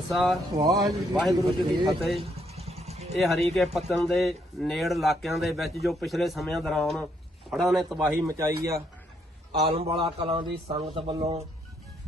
ਖਾਲਸਾ ਵਾਹਿਗੁਰੂ ਜੀ ਵਾਹਿਗੁਰੂ ਜੀ ਕੀ ਫਤਿਹ। ਇਹ ਹਰੀਕੇ ਪੱਤਨ ਦੇ ਨੇੜ ਇਲਾਕਿਆਂ ਦੇ ਵਿੱਚ ਜੋ ਪਿਛਲੇ ਸਮਿਆਂ ਦੌਰਾਨ ਹੜ੍ਹਾਂ ਨੇ ਤਬਾਹੀ ਮਚਾਈ ਆ ਆਲਮਵਾਲਾ ਕਲਾਂ ਦੀ ਸੰਗਤ ਵੱਲੋਂ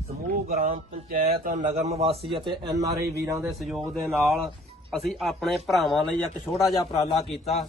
ਸਮੂਹ ਗ੍ਰਾਮ ਪੰਚਾਇਤ ਨਗਰ ਨਿਵਾਸੀ ਅਤੇ ਐਨਆਰਆਈ ਵੀਰਾਂ ਦੇ ਸਹਿਯੋਗ ਦੇ ਨਾਲ ਅਸੀਂ ਆਪਣੇ ਭਰਾਵਾਂ ਲਈ ਇੱਕ ਛੋਟਾ ਜਿਹਾ ਉਪਰਾਲਾ ਕੀਤਾ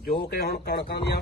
ਜੋ ਕਿ ਹੁਣ ਕਣਕਾਂ ਦੀਆਂ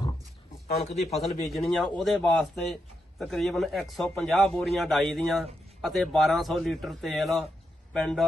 ਕਣਕ ਦੀ ਫਸਲ ਬੀਜਣੀ ਆ ਉਹਦੇ ਵਾਸਤੇ ਤਕਰੀਬਨ 150 ਬੋਰੀਆਂ ਡਾਈ ਦੀਆਂ ਅਤੇ 1200 ਲੀਟਰ ਤੇਲ ਪਿੰਡ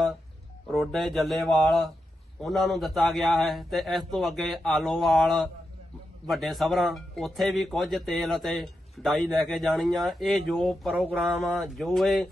ਰੋਡੇ ਜੱਲੇਵਾਲ, ਉਹਨਾਂ ਨੂੰ ਦਿੱਤਾ ਗਿਆ ਹੈ ਤੇ ਇਸ ਤੋਂ ਅੱਗੇ ਆਲੋਵਾਲ, ਵੱਡੇ ਸਭਰਾਂ ਉੱਥੇ ਵੀ ਕੁਝ ਤੇਲ ਅਤੇ ਡਾਈ ਲੈ ਕੇ ਜਾਣੀ ਆ ਇਹ ਜੋ ਪ੍ਰੋਗਰਾਮ ਆ, ਜੋ ਇਹ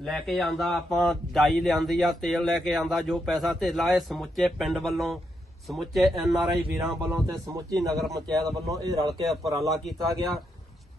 ਲੈ ਕੇ ਆਂਦਾ, ਆਪਾਂ ਡਾਈ ਲਿਆਂਦੀ ਆ, ਤੇਲ ਲੈ ਕੇ ਆਂਦਾ, ਜੋ ਪੈਸਾ ਧੇਲਾ ਇਹ ਸਮੁੱਚੇ ਪਿੰਡ ਵੱਲੋਂ, ਸਮੁੱਚੇ ਐਨ ਆਰ ਆਈ ਵੀਰਾਂ ਵੱਲੋਂ ਤੇ ਸਮੁੱਚੀ ਨਗਰ ਪੰਚਾਇਤ ਵੱਲੋਂ ਇਹ ਰਲ ਕੇ ਉਪਰਾਲਾ ਕੀਤਾ ਗਿਆ।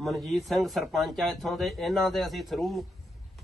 ਮਨਜੀਤ ਸਿੰਘ ਸਰਪੰਚ ਆ ਇੱਥੋਂ ਦੇ, ਇਹਨਾਂ ਦੇ ਅਸੀਂ ਥਰੂ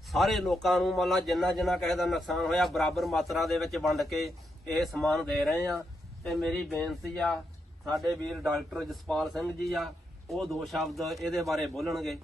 ਸਾਰੇ ਲੋਕਾਂ ਨੂੰ ਮਤਲਬ ਜਿੰਨਾ ਜਿੰਨਾ ਕਿਸੇ ਦਾ ਨੁਕਸਾਨ ਹੋਇਆ, ਬਰਾਬਰ ਮਾਤਰਾ ਦੇ ਵਿੱਚ ਵੰਡ ਕੇ ਇਹ ਸਮਾਨ ਦੇ ਰਹੇ ਆ ਤੇ ਮੇਰੀ ਬੇਨਤੀ ਆ, ਸਾਡੇ ਵੀਰ ਡਾਕਟਰ ਜਸਪਾਲ ਸਿੰਘ ਜੀ ਆ, ਉਹ ਦੋ ਸ਼ਬਦ ਇਹਦੇ ਬਾਰੇ ਬੋਲਣਗੇ।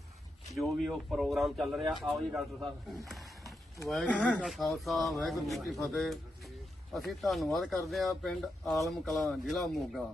ਜੋ ਵੀ ਉਹ ਪ੍ਰੋਗਰਾਮ ਚੱਲ ਰਿਹਾ, ਆਓ ਜੀ ਡਾਕਟਰ ਸਾਹਿਬ। ਵਾਹਿਗੁਰੂ ਜੀ ਕਾ ਖਾਲਸਾ, ਵਾਹਿਗੁਰੂ ਜੀ ਕੀ ਫਤਿਹ। ਅਸੀਂ ਧੰਨਵਾਦ ਕਰਦੇ ਹਾਂ ਪਿੰਡ ਆਲਮ ਕਲਾਂ ਜ਼ਿਲ੍ਹਾ ਮੋਗਾ,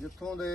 ਜਿੱਥੋਂ ਦੇ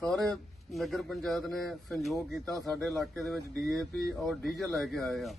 ਸਾਰੇ ਨਗਰ ਪੰਚਾਇਤ ਨੇ ਸੰਯੋਗ ਕੀਤਾ ਸਾਡੇ ਇਲਾਕੇ ਦੇ ਵਿੱਚ ਡੀਏਪੀ ਔਰ ਡੀਜ਼ਲ ਲੈ ਕੇ ਆਏ ਆ।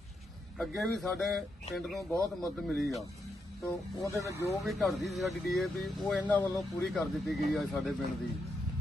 ਅੱਗੇ ਵੀ ਸਾਡੇ ਪਿੰਡ ਨੂੰ ਬਹੁਤ ਮਦਦ ਮਿਲੀ ਆ। ਤੋਂ ਉਹਦੇ ਵਿੱਚ ਜੋ ਵੀ ਘਟਦੀ ਸੀ ਸਾਡੀ ਡੀਏਪੀ, ਉਹ ਇਹਨਾਂ ਵੱਲੋਂ ਪੂਰੀ ਕਰ ਦਿੱਤੀ ਗਈ ਆ ਸਾਡੇ ਪਿੰਡ ਦੀ।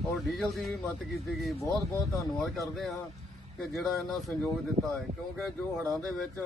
ਔਰ ਡੀਜ਼ਲ ਦੀ ਵੀ ਮਦਦ ਕੀਤੀ ਗਈ। ਬਹੁਤ ਬਹੁਤ ਧੰਨਵਾਦ ਕਰਦੇ ਹਾਂ ਕਿ ਜਿਹੜਾ ਇਹਨਾਂ ਸੰਯੋਗ ਦਿੱਤਾ ਹੈ। ਕਿਉਂਕਿ ਜੋ ਹੜ੍ਹਾਂ ਦੇ ਵਿੱਚ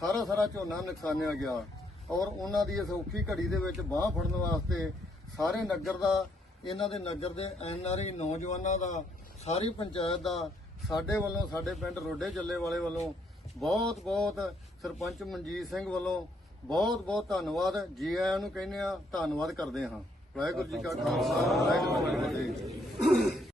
ਸਾਰਾ ਸਾਰਾ ਝੋਨਾ ਨੁਕਸਾਨਿਆ ਗਿਆ। ਔਰ ਉਹਨਾਂ ਦੀ ਇਸ ਔਖੀ ਘੜੀ ਦੇ ਵਿੱਚ ਬਾਹ ਫੜਨ ਵਾਸਤੇ ਸਾਰੇ ਨਗਰ ਦਾ ਇਹਨਾਂ ਦੇ ਨਗਰ ਦੇ ਐਨਆਰਈ ਨੌਜਵਾਨਾਂ ਦਾ, ਸਾਰੀ ਪੰਚਾਇਤ ਦਾ, ਸਾਡੇ ਵੱਲੋਂ, ਸਾਡੇ ਪਿੰਡ ਰੋਡੇ ਚੱਲੇ ਵਾਲੇ ਵੱਲੋਂ ਬਹੁਤ ਬਹੁਤ ਸਰਪੰਚ ਮਨਜੀਤ ਸਿੰਘ ਵੱਲੋਂ ਬਹੁਤ ਬਹੁਤ ਧੰਨਵਾਦ। ਜੀ ਆਇਆਂ ਨੂੰ ਕਹਿੰਦੇ ਆ ਧੰਨਵਾਦ ਕਰਦੇ ਹਾਂ। ਵਾਹਿਗੁਰੂ ਜੀ ਕਾ ਖਾਲਸਾ, ਵਾਹਿਗੁਰੂ ਜੀ ਕੀ ਫਤਿਹ।